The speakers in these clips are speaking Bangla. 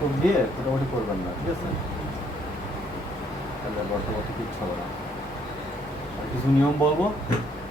টোক দিয়ে মোটামুটি করবেন না ঠিক আছে? তাহলে বর্তমানে কিচ্ছু হবে না। আর কিছু নিয়ম বলব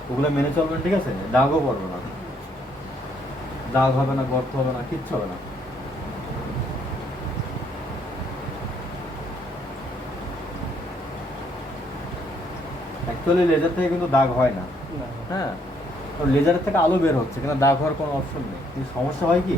ওগুলো মেনে চলবেন ঠিক আছে? দাগও পড়বে না। দাগ হবে না গর্ত হবে না কিচ্ছু হবে না। অ্যাকচুয়ালি লেজার থেকে কিন্তু দাগ হয় না। হ্যাঁ? লেজারের থেকে আলো বের হচ্ছে কিন্তু দাগ হওয়ার কোনো অপশন নেই। কিন্তু সমস্যা হয় কি?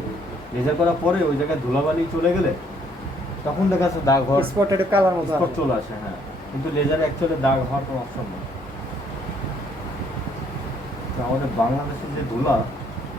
লেজার করার পরে ওই জায়গায় ধুলাবালি চলে গেলে তখন দেখা যাচ্ছে দাগ হওয়ার স্পট একটু কালার মতো স্পট চলে আসে হ্যাঁ। কিন্তু লেজারে অ্যাকচুয়ালি দাগ হওয়ার কোনো অপশন নেই। আমাদের বাংলাদেশের যে ধুলা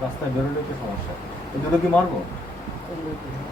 রাস্তায় বেরোলে একটু সমস্যা? এই দুটো কি মারবো?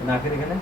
নাকের এখানে।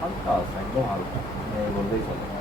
হালকা আছে একদম হালকা। এই বললেই চলে।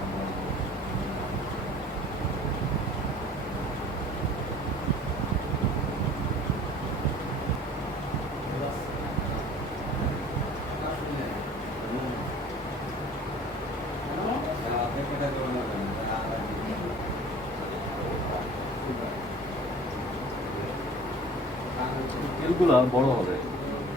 তেলগুলো বড় হবে।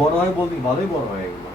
বড় হয় বলতে ভালোই বড় হয় এগুলো।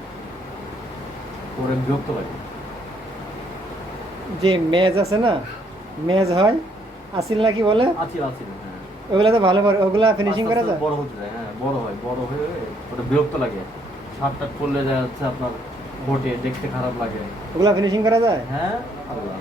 করে বিরক্ত লাগে। যে মেজ আছে না মেজ হয় আসিল নাকি বলে? আছে আছে হ্যাঁ। ওগুলা তো ভালো করে ওগুলা ফিনিশিং করা যায়? বড় হতে যায় হ্যাঁ বড় হয় বড় হয়ে ওটা বিরক্ত লাগে। শার্ট টাট পরলে দেখা যাচ্ছে আপনার ঘটে দেখতে খারাপ লাগে। ওগুলা ফিনিশিং করা যায়? হ্যাঁ। আল্লাহ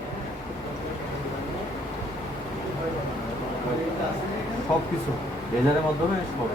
সব কিছু লেজারের মাধ্যমে সব।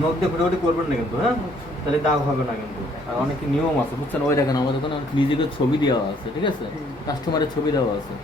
নখ দিয়ে ফটোফটি করবেন না কিন্তু হ্যাঁ? তাহলে দাগ হবে না কিন্তু। আর অনেক নিয়ম আছে বুঝছেন? ওই দেখেন আমাদের ওখানে অনেক নিজেকে ছবি দেওয়া আছে ঠিক আছে? কাস্টমারের ছবি দেওয়া আছে।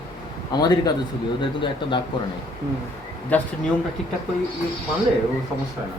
আমাদের কাছে ছবি ওদের কিন্তু একটা দাগ করে নেই। জাস্ট নিয়মটা ঠিকঠাক করে মানলে ও সমস্যা হয় না।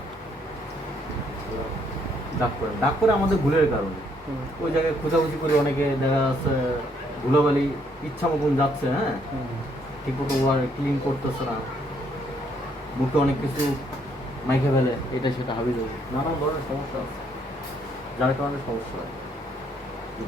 দাগ করে দাগ করে আমাদের ভুলের কারণে। ওই জায়গায় খোঁজাখুঁজি করে অনেকে দেখা যাচ্ছে ধুলাবালি ইচ্ছা মতন যাচ্ছে হ্যাঁ। ঠিক মতো ওরা ক্লিন করতেছে না। মুখে অনেক কিছু মাইকে ফেলে এটা সেটা হাবি যাবে নানা ধরনের সমস্যা আছে। যার কারণে সমস্যা হয়।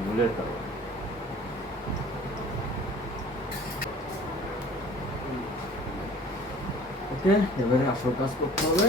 ভুলের কারণে। ওকে এবারে আসল কাজ করতে হবে।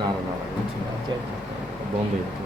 না লাগে বুঝছেন? বন্ধ হয়ে যাচ্ছে।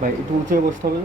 ভাই একটু উঁচে বসতে হবে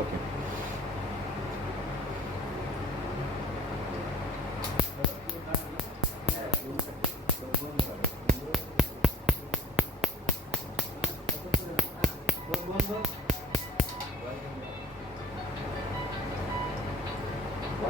ওকে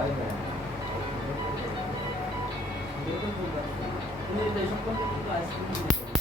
오늘도 첫 번째 기도 아시는 분들.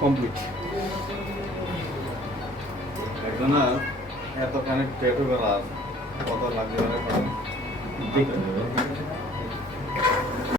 কমপ্লিট একজনের এত কানেক্ট কত লাগতে পারে হবে